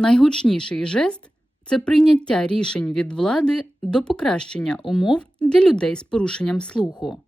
Найгучніший жест це прийняття рішень від влади до покращення умов для людей з порушенням слуху.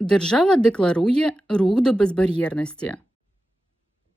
Держава декларує рух до безбар'єрності.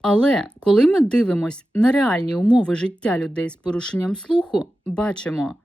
Але коли ми дивимось на реальні умови життя людей з порушенням слуху, бачимо,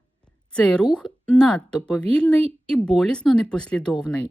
цей рух надто повільний і болісно непослідовний.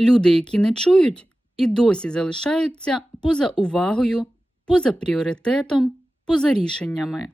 Люди, які не чують, і досі залишаються поза увагою, поза пріоритетом, поза рішеннями.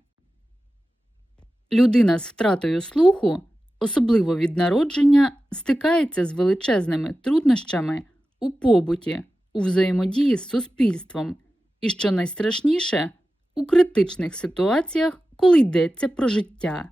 Людина з втратою слуху, особливо від народження, стикається з величезними труднощами у побуті, у взаємодії з суспільством і, що найстрашніше, у критичних ситуаціях, коли йдеться про життя.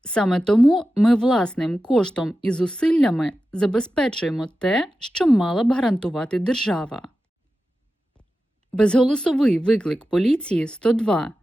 Саме тому ми власним коштом і зусиллями забезпечуємо те, що мала б гарантувати держава. Безголосовий виклик поліції 102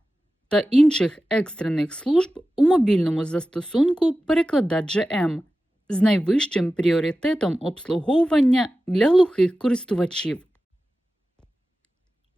та інших екстрених служб у мобільному застосунку перекладач GM з найвищим пріоритетом обслуговування для глухих користувачів.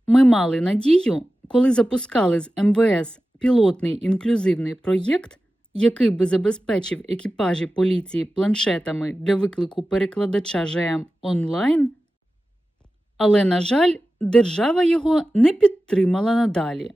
Ми мали надію, коли запускали з МВС пілотний інклюзивний проєкт, який би забезпечив екіпажі поліції планшетами для виклику перекладача ЖМ онлайн, але, на жаль, держава його не підтримала надалі.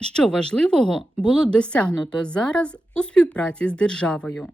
Що важливого було досягнуто зараз у співпраці з державою.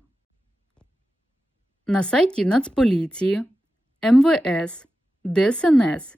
На сайті Нацполіції, МВС, ДСНС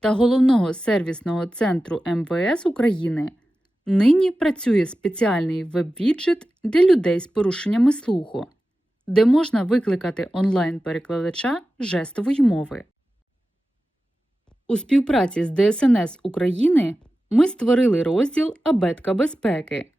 та Головного сервісного центру МВС України нині працює спеціальний веб-віджит для людей з порушеннями слуху, де можна викликати онлайн-перекладача жестової мови. У співпраці з ДСНС України ми створили розділ Абетка безпеки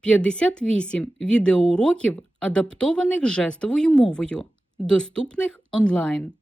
58 відеоуроків, адаптованих жестовою мовою, доступних онлайн.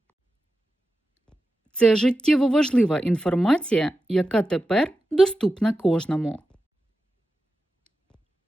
Це життєво важлива інформація, яка тепер доступна кожному.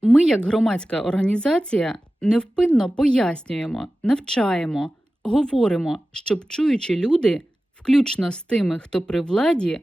Ми, як громадська організація, невпинно пояснюємо, навчаємо, говоримо, щоб чуючі люди, включно з тими, хто при владі,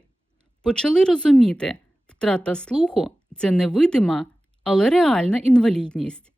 почали розуміти, втрата слуху це невидима, але реальна інвалідність.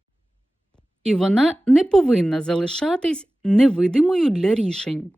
І вона не повинна залишатись невидимою для рішень.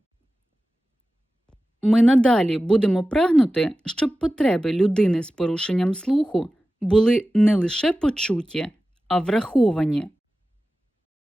Ми надалі будемо прагнути, щоб потреби людини з порушенням слуху були не лише почуті, а враховані.